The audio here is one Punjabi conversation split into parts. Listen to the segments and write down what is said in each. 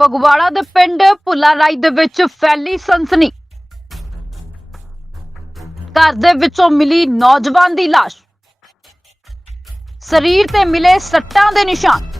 ਫਗਵਾੜਾ ਦੇ ਪਿੰਡ ਭੁੱਲਾਰਾਈ ਦੇ ਵਿੱਚ ਫੈਲੀ ਸਨਸਨੀ। ਘਰ ਦੇ ਵਿੱਚੋਂ ਮਿਲੀ ਨੌਜਵਾਨ ਦੀ ਲਾਸ਼। ਸਰੀਰ ਤੇ ਮਿਲੇ ਸੱਟਾਂ ਦੇ ਨਿਸ਼ਾਨ।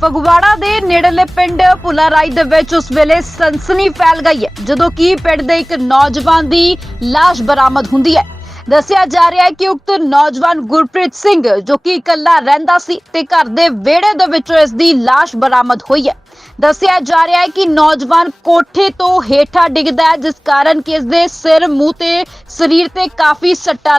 ਫਗਵਾੜਾ ਦੇ ਨੇੜਲੇ ਪਿੰਡ ਭੁੱਲਾਰਾਈ ਦੇ ਵਿੱਚ ਉਸ ਵੇਲੇ ਸਨਸਨੀ ਫੈਲ ਗਈ ਹੈ, ਜਦੋਂ ਕਿ ਪਿੰਡ ਦੇ ਇੱਕ ਨੌਜਵਾਨ ਦੀ ਲਾਸ਼ ਬਰਾਮਦ ਹੁੰਦੀ ਹੈ। ਦੱਸਿਆ ਜਾ ਰਿਹਾ ਹੈ ਕਿ ਉਕਤ ਨੌਜਵਾਨ ਗੁਰਪ੍ਰੀਤ ਸਿੰਘ, ਜੋ ਕਿ ਇਕੱਲਾ ਰਹਿੰਦਾ ਸੀ ਤੇ ਘਰ ਦੇ ਵਿਹੜੇ ਦੇ ਵਿੱਚੋਂ ਇਸ ਦੀ ਲਾਸ਼ ਬਰਾਮਦ ਹੋਈ ਹੈ। ਦੱਸਿਆ ਜਾ ਰਿਹਾ ਹੈ ਕਿ ਨੌਜਵਾਨ ਕੋਠੇ ਤੋਂ ਹੇਠਾਂ ਡਿੱਗਦਾ ਹੈ, ਜਿਸ ਕਾਰਨ ਕਿ ਇਸ ਦੇ ਸਿਰ, ਮੂੰਹ ਤੇ ਸਰੀਰ ਤੇ ਕਾਫੀ ਸੱਟਾਂ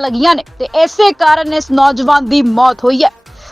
ਲੱਗੀਆਂ ਨੇ ਤੇ ਇਸੇ ਕਾਰਨ ਇਸ ਨੌਜਵਾਨ ਦੀ ਮੌਤ ਹੋਈ ਹੈ।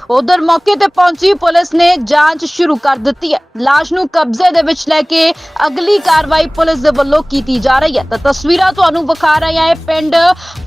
ਉਧਰ ਮੌਕੇ ਤੇ ਪਹੁੰਚੀ ਪੁਲਿਸ ਨੇ ਜਾਂਚ ਸ਼ੁਰੂ ਕਰ ਦਿੱਤੀ ਹੈ। ਲਾਸ਼ ਨੂੰ ਕਬਜ਼ੇ ਦੇ ਵਿੱਚ ਲੈ ਕੇ ਅਗਲੀ ਕਾਰਵਾਈ ਪੁਲਿਸ ਦੇ ਵੱਲੋਂ ਕੀਤੀ ਜਾ ਰਹੀ ਹੈ। ਤਾਂ ਤਸਵੀਰਾਂ ਤੁਹਾਨੂੰ ਵਿਖਾ ਰਹੇ ਹਾਂ। ਇਹ ਪਿੰਡ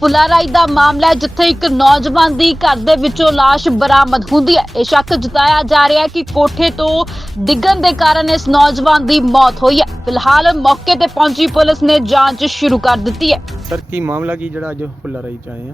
ਫੁਲਾਰਾਈ ਦਾ ਮਾਮਲਾ ਜਿੱਥੇ ਇੱਕ ਨੌਜਵਾਨ ਦੀ ਘਰ ਦੇ ਵਿੱਚੋਂ ਲਾਸ਼ ਬਰਾਮਦ ਹੁੰਦੀ ਹੈ। ਇਹ ਸ਼ੱਕ ਜਤਾਇਆ ਜਾ ਰਿਹਾ ਹੈ ਕਿ ਕੋਠੇ ਤੋਂ ਡਿੱਗਣ ਦੇ ਕਾਰਨ ਇਸ ਨੌਜਵਾਨ ਦੀ ਮੌਤ ਹੋਈ ਹੈ। ਫਿਲਹਾਲ ਮੌਕੇ ਤੇ ਪਹੁੰਚੀ ਪੁਲਿਸ ਨੇ ਜਾਂਚ ਸ਼ੁਰੂ ਕਰ ਦਿੱਤੀ ਹੈ। ਸਰ ਕੀ ਮਾਮਲਾ ਕੀ ਜਿਹੜਾ ਅੱਜ ਫੁੱਲਾ ਚ ਆਏ ਆ?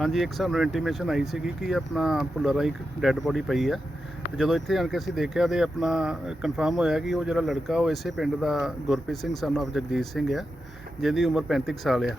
ਹਾਂਜੀ ਇੱਕ ਸਾਨੂੰ ਇੰਟੀਮੇਸ਼ਨ ਆਈ ਸੀਗੀ ਕਿ ਆਪਣਾ ਭੁੱਲਰਾ ਇੱਕ ਡੈੱਡ ਬੋਡੀ ਪਈ ਹੈ ਤੇ ਜਦੋਂ ਇੱਥੇ ਆਣ ਕੇ ਅਸੀਂ ਦੇਖਿਆ ਤੇ ਆਪਣਾ ਕਨਫਰਮ ਹੋਇਆ ਕਿ ਉਹ ਜਿਹੜਾ ਲੜਕਾ ਉਹ ਇਸੇ ਪਿੰਡ ਦਾ ਗੁਰਪ੍ਰੀਤ ਸਿੰਘ ਸਨ of ਜਗਜੀਤ ਸਿੰਘ ਹੈ ਜਿਹਦੀ ਉਮਰ 35 ਸਾਲ ਆ।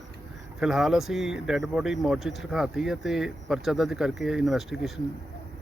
ਫਿਲਹਾਲ ਅਸੀਂ ਡੈੱਡ ਬੋਡੀ ਮੋਰਚੇ 'ਚ ਰਖਾਤੀ ਹੈ ਤੇ ਪਰਚਾ ਦਰਜ ਕਰਕੇ ਇਨਵੈਸਟੀਗੇਸ਼ਨ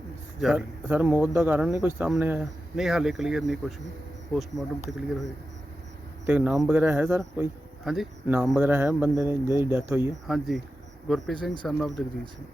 ਸਰ ਜਾਰੀ ਸਰ ਮੌਤ ਦਾ ਕਾਰਨ ਨਹੀਂ ਕੁਝ ਸਾਹਮਣੇ ਆਇਆ? ਨਹੀਂ ਹਾਲੇ ਕਲੀਅਰ ਨਹੀਂ ਕੁਝ ਵੀ। ਪੋਸਟਮਾਰਟਮ ਤੇ ਕਲੀਅਰ ਹੋਏਗਾ ਤੇ ਨਾਮ ਵਗੈਰਾ ਹੈ ਸਰ ਕੋਈ? ਹਾਂਜੀ। ਨਾਮ ਵਗੈਰਾ ਹੈ ਬੰਦੇ ਨੇ ਜਿਹਦੀ ਡੈਥ ਹੋਈ ਹੈ? ਹਾਂਜੀ। ਗੁਰਪ੍ਰੀਤ ਸਿੰਘ ਸਨ of ਜਗਜੀਤ ਸਿੰਘ।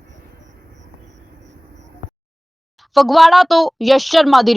ਫਗਵਾੜਾ ਤੋਂ ਯਸ਼ ਸ਼ਰਮਾ ਦੀ